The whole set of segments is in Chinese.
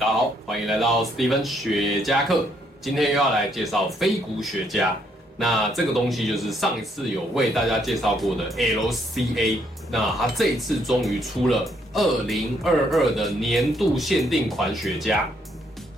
大家好，欢迎来到 Steven 雪茄课。今天又要来介绍飞谷雪茄。那这个东西就是上一次有为大家介绍过的 LCA。那它这一次终于出了2022的年度限定款雪茄。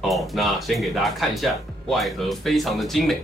哦，那先给大家看一下外盒，非常的精美。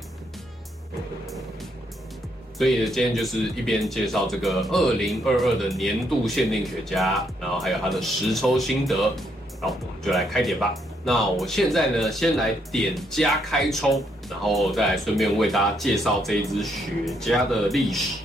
所以，今天就是一边介绍这个2022的年度限定雪茄，然后还有它的实抽心得。好，我们就来开点吧。那我现在呢，先来点加开抽，然后再顺便为大家介绍这一支雪茄的历史。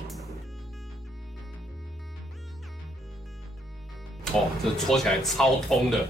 哦，这抽起来超通的，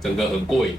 整个很过瘾。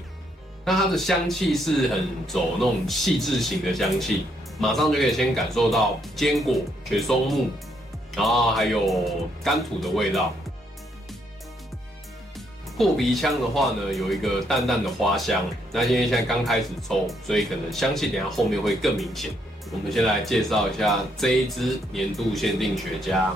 那它的香气是很走那种细致型的香气，马上就可以先感受到坚果、雪松木，然后还有干土的味道。破鼻腔的话呢，有一个淡淡的花香。那因为现在刚开始抽，所以可能香气等下后面会更明显。我们先来介绍一下这一支年度限定雪茄。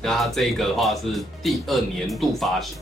那它这个的话是第二年度发行，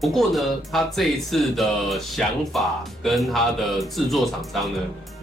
不过呢，它这一次的想法跟它的制作厂商呢，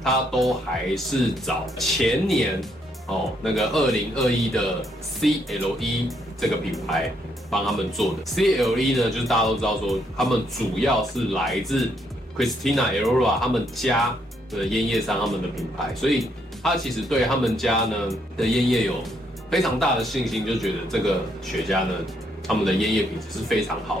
它都还是找前年哦那个二零二一的 CLE 这个品牌。帮他们做的 CLE 呢，就是大家都知道说，他们主要是来自 Christina Aurora 他们家的烟叶商他们的品牌，所以他其实对他们家呢的烟叶有非常大的信心，就觉得这个雪茄呢，他们的烟叶品质是非常好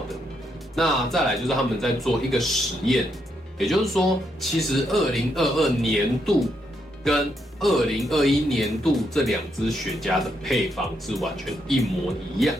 的。那再来就是他们在做一个实验，也就是说，其实二零二二年度跟二零二一年度这两支雪茄的配方是完全一模一样。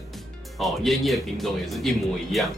哦，烟叶品种也是一模一样。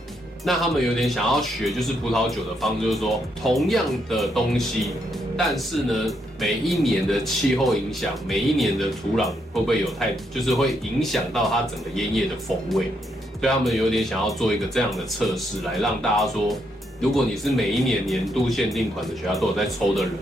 那他们有点想要学，就是葡萄酒的方式，就是说同样的东西，但是呢，每一年的气候影响，每一年的土壤会不会有太，就是会影响到它整个烟叶的风味。所以他们有点想要做一个这样的测试，来让大家说，如果你是每一年年度限定款的学校都有在抽的人，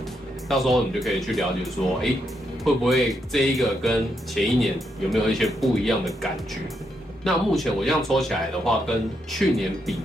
到时候你就可以去了解说，哎，会不会这一个跟前一年有没有一些不一样的感觉？那目前我这样抽起来的话，跟去年比，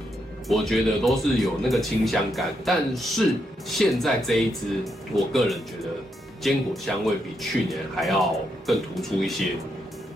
我觉得都是有那个清香感。但是现在这一支，我个人觉得坚果香味比去年还要更突出一些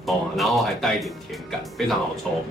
哦，然后还带一点甜感，非常好抽。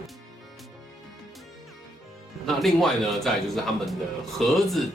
那另外呢，再就是他们的盒子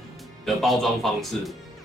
的包装方式，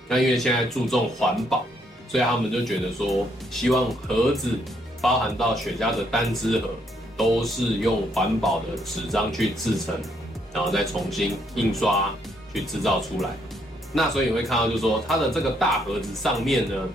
那因为现在注重环保，所以他们就觉得说，希望盒子包含到雪茄的单支盒。都是用环保的纸张去制成，然后再重新印刷去制造出来。那所以你会看到，就是说它的这个大盒子上面呢，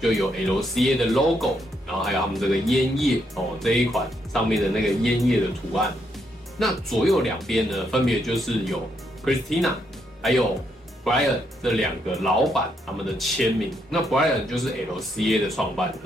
就有 LCA 的 logo，然后还有他们这个烟叶哦这一款上面的那个烟叶的图案。那左右两边呢，分别就是有 Christina 还有 Brian 这两个老板他们的签名。那 Brian 就是 LCA 的创办人。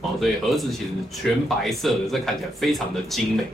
哦，所以盒子其实全白色的，这看起来非常的精美。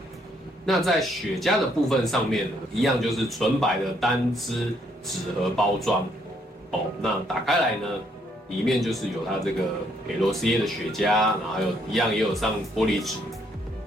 那在雪茄的部分上面呢，一样就是纯白的单支纸盒包装。哦，那打开来呢，里面就是有它这个 LCA 的雪茄，然后还有一样也有上玻璃纸，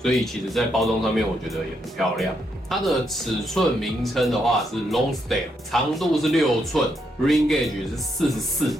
所以其实在包装上面我觉得也很漂亮。它的尺寸名称的话是 Long Stay，长度是六寸，Ring Gauge 是四十四。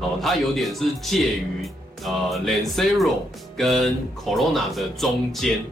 哦，它有点是介于。呃，Lancero 跟 Corona 的中间，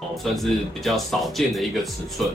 哦，算是比较少见的一个尺寸。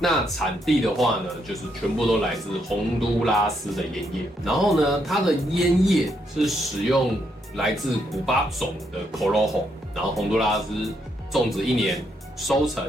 那产地的话呢，就是全部都来自洪都拉斯的烟叶。然后呢，它的烟叶是使用来自古巴种的 Corojo，然后洪都拉斯种植一年收成，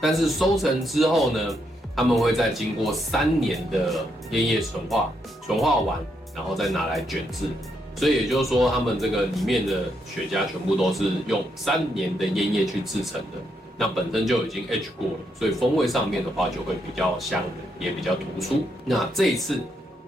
但是收成之后呢，他们会再经过三年的烟叶纯化，纯化完，然后再拿来卷制。所以也就是说，他们这个里面的雪茄全部都是用三年的烟叶去制成的，那本身就已经 H 过了，所以风味上面的话就会比较香，也比较突出。那这一次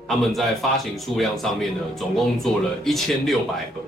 他们在发行数量上面呢，总共做了一千六百盒，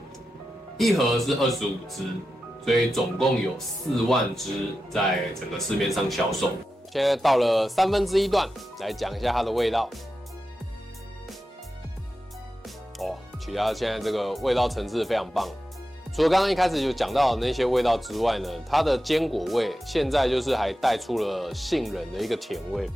一盒是二十五支，所以总共有四万支在整个市面上销售。现在到了三分之一段，来讲一下它的味道。哦。其他现在这个味道层次非常棒，除了刚刚一开始就讲到那些味道之外呢，它的坚果味现在就是还带出了杏仁的一个甜味，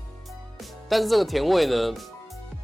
但是这个甜味呢，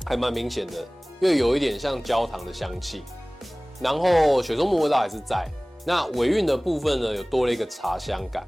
还蛮明显的，又有一点像焦糖的香气。然后雪松木味道还是在，那尾韵的部分呢，有多了一个茶香感。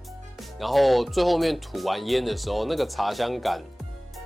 然后最后面吐完烟的时候，那个茶香感，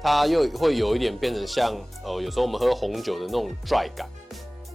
它又会有一点变成像，呃，有时候我们喝红酒的那种拽感，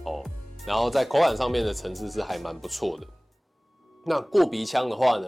哦。然后在口感上面的层次是还蛮不错的。那过鼻腔的话呢，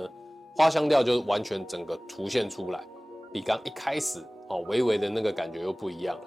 花香调就完全整个凸现出来，比刚一开始哦微微的那个感觉又不一样了。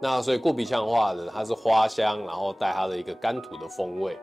那所以过鼻腔的话呢，它是花香，然后带它的一个干土的风味，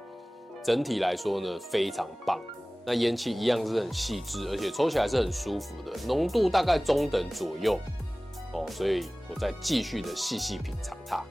整体来说呢非常棒。那烟气一样是很细致，而且抽起来是很舒服的，浓度大概中等左右哦。所以我再继续的细细品尝它。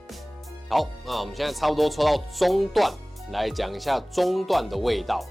好，那我们现在差不多抽到中段，来讲一下中段的味道。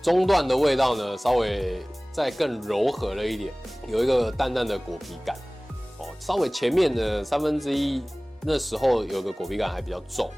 中段的味道呢，稍微再更柔和了一点，有一个淡淡的果皮感。哦，稍微前面的三分之一那时候有个果皮感还比较重，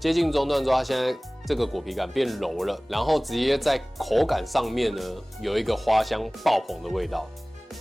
接近中段之后，它现在这个果皮感变柔了，然后直接在口感上面呢，有一个花香爆棚的味道。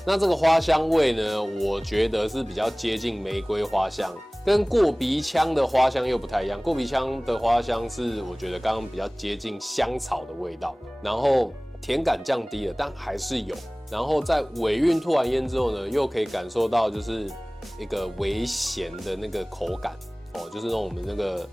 那这个花香味呢，我觉得是比较接近玫瑰花香，跟过鼻腔的花香又不太一样。过鼻腔的花香是我觉得刚刚比较接近香草的味道，然后甜感降低了，但还是有。然后在尾韵吐完烟之后呢，又可以感受到就是一个微咸的那个口感哦，就是那种我们那个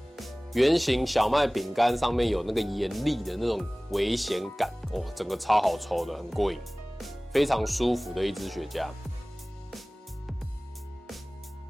圆形小麦饼干上面有那个盐粒的那种微咸感哦，整个超好抽的，很过瘾。非常舒服的一支雪茄，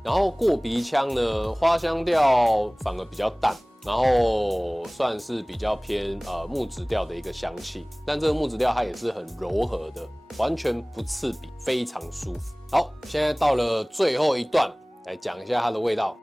然后过鼻腔呢，花香调反而比较淡，然后算是比较偏呃木质调的一个香气，但这个木质调它也是很柔和的，完全不刺鼻，非常舒服。好，现在到了最后一段，来讲一下它的味道。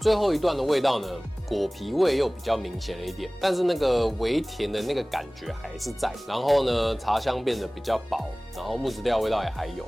最后一段的味道呢？果皮味又比较明显了一点，但是那个微甜的那个感觉还是在。然后呢，茶香变得比较薄，然后木质调味道也还有。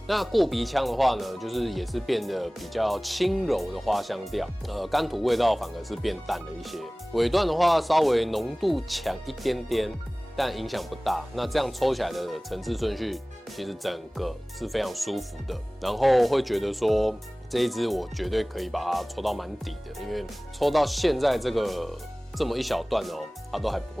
那过鼻腔的话呢，就是也是变得比较轻柔的花香调，呃，干土味道反而是变淡了一些。尾段的话稍微浓度强一点点，但影响不大。那这样抽起来的层次顺序，其实整个是非常舒服的，然后会觉得说。这一支我绝对可以把它抽到蛮底的，因为抽到现在这个这么一小段哦，它都还不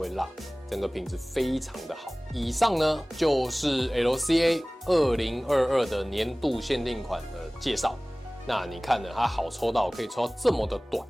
会辣，整个品质非常的好。以上呢就是 LCA 二零二二的年度限定款的介绍。那你看呢，它好抽到可以抽到这么的短，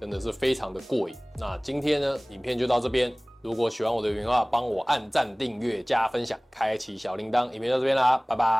真的是非常的过瘾。那今天呢，影片就到这边。如果喜欢我的原话，帮我按赞、订阅、加分享、开启小铃铛。影片到这边啦，拜拜。